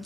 ¿eh?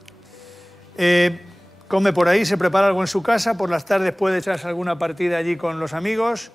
Eh, come por ahí, se prepara algo en su casa, por las tardes puede echarse alguna partida allí con los amigos.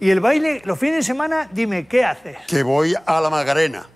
Y el baile, los fines de semana, dime, ¿qué haces? Que voy a la Magarena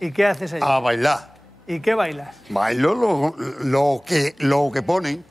¿Y qué haces allí? a bailar. ¿Y qué bailas? Bailo lo, lo que, lo que ponen.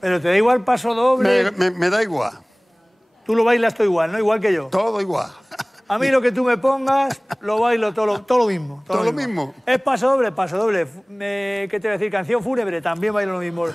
Pero te da igual paso doble. Me, me- me da igual. Tú lo bailas todo igual, ¿no? Igual que yo. Todo igual. A mí lo que tú me pongas, lo bailo todo lo, todo lo mismo. ¿Todo lo mismo? Es paso doble, paso doble. ¿Qué te voy a decir? Canción fúnebre, también bailo lo mismo.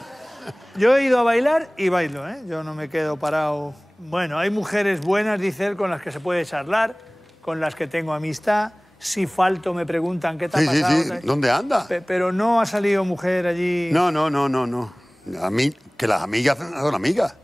Yo he ido a bailar y bailo, ¿eh? Yo no me quedo parado. Bueno, hay mujeres buenas, dice él, con las que se puede charlar, con las que tengo amistad. Si falto me preguntan qué te ha Sí, sí, pasado. sí. tal. ¿Dónde anda? Pe- Pero no ha salido mujer allí. No, no, no, no, no. A mí, que las amigas son amigas.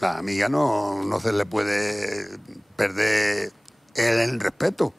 Las amigas no, no se le puede perder el, el respeto.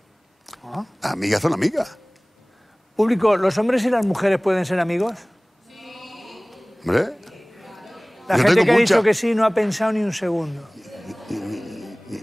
Ah. Amigas son amigas. Público, ¿los hombres y las mujeres pueden ser amigos? Hombre, La Yo gente que ha dicho que sí no ha pensado ni un segundo.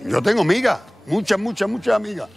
yo tengo amigas, muchas, muchas, muchas amigas.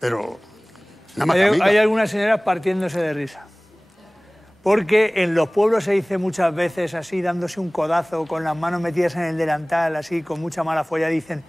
Pero nada más que Hay, amigas. hay algunas señoras partiéndose de risa. Porque en los pueblos se dice muchas veces así, dándose un codazo, con las manos metidas en el delantal, así, con mucha mala folla, dicen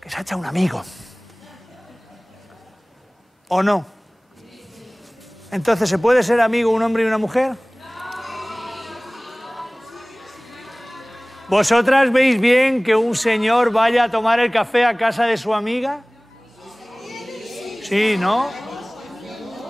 que se ha echado un amigo. ¿O no? Entonces, ¿se puede ser amigo un hombre y una mujer? ¿Vosotras veis bien que un señor vaya a tomar el café a casa de su amiga? Sí, ¿no?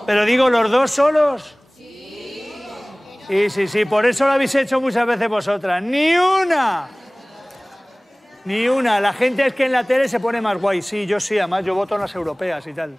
Pero digo, ¿los dos solos? Sí, sí, sí, por eso lo habéis hecho muchas veces vosotras. ¡Ni una! Ni una. La gente es que en la tele se pone más guay. Sí, yo sí, además yo voto en las europeas y tal.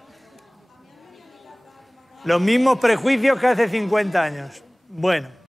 Los mismos prejuicios que hace 50 años. Bueno.